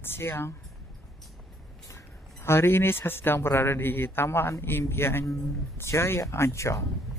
siang. Hari ini saya sedang berada di Taman Impian Jaya Ancol.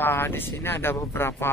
Ah, di sini ada beberapa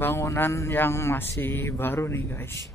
bangunan yang masih baru nih guys.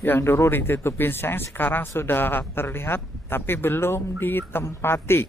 Yang dulu ditutupin seng sekarang sudah terlihat tapi belum ditempati.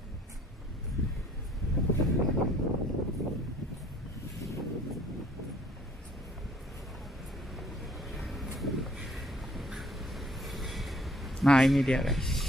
Nah ini dia guys.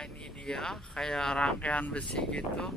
Nah ini dia kayak rangkaian besi gitu.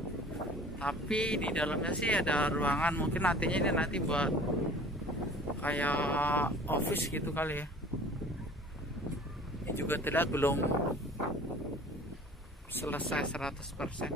Tapi di dalamnya sih ada ruangan Mungkin nantinya ini nanti buat Kayak office gitu kali ya. Ini juga terlihat belum Selesai 100%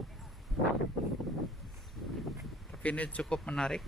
Tapi ini cukup menarik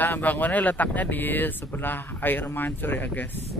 Dan bangunnya letaknya di sebelah air mancur ya guys.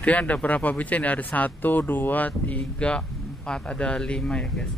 Dia ada berapa biji ini? Ada satu, dua, tiga, empat, ada lima ya guys.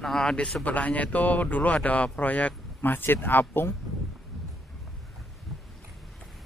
Nah di sebelahnya itu dulu ada proyek Masjid Apung.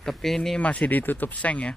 Tapi ini masih ditutup seng ya.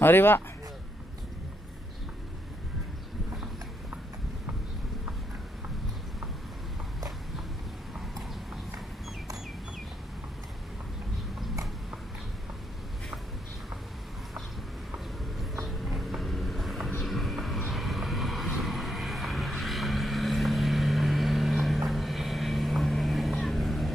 あれは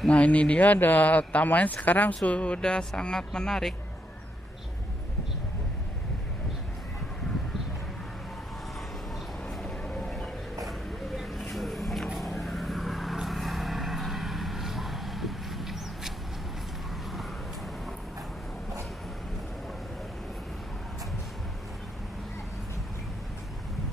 Nah ini dia ada tamannya sekarang sudah sangat menarik